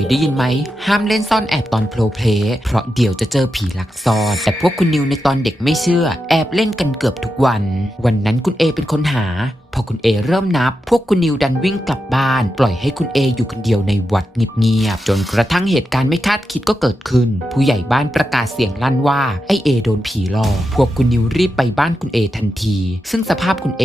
ยได้ยินไหม ห้ามเล่นซ่อนแอบตอนโพลเพลย์เพราะเดี๋ยวจะเจอผีลักซ่อน แต่พวกคุณนิวในตอนเด็กไม่เชื่อ แอบเล่นกันเกือบทุกวัน วันนั้นคุณเอเป็นคนหาพอคุณเอเริ่มนับ พวกคุณนิวดันวิ่งกลับบ้าน ปล่อยให้คุณเออยู่คนเดียวในวัดเงียบๆจนกระทั่งเหตุการณ์ไม่คาดคิดก็เกิดขึ้น ผู้ใหญ่บ้านประกาศเสียงลั่นว่าไอเอโดนผีหลอกพวกคุณนิวรีบไปบ้านคุณเอทันที ซึ่งสภาพคุณเอ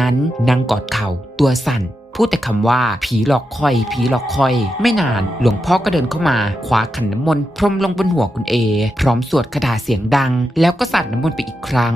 นั้นนั่งกอดเข่าตัวสั่น พูดแต่คำว่าผีหลอกคอย ผีหลอกคอย ไม่นานหลวงพ่อก็เดินเข้ามาคว้าขันน้ำมนต์พรมลงบนหัวคุณเอ พร้อมสวดคาถาเสียงดัง แล้วก็สาดน้ำมนต์ไปอีกครั้ง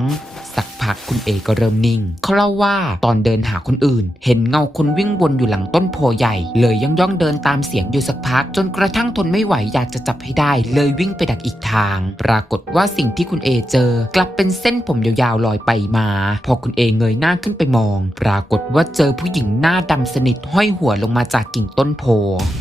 พักคุณเอก็เริ่มนิ่ง เขาเล่าว่าตอนเดินหาคนอื่น เห็นเงาคนวิ่งวนอยู่หลังต้นโพใหญ่ เลยย่องย่องเดินตามเสียงอยู่สักพัก จนกระทั่งทนไม่ไหวอยากจะจับให้ได้ เลยวิ่งไปดักอีกทาง ปรากฏว่าสิ่งที่คุณเอเจอ กลับเป็นเส้นผมยาวๆลอยไปมา พอคุณเอเงยหน้าขึ้นไปมอง ปรากฏว่าเจอผู้หญิงหน้าดำสนิทห้อยหัวลงมาจากกิ่งต้นโพ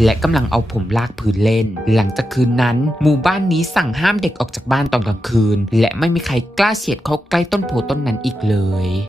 และกำลังเอาผมลากพื้นเล่น หลังจากคืนนั้น หมู่บ้านนี้สั่งห้ามเด็กออกจากบ้านตอนกลางคืน และไม่มีใครกล้าเฉียดเข้าใกล้ต้นโพต้นนั้นอีกเลย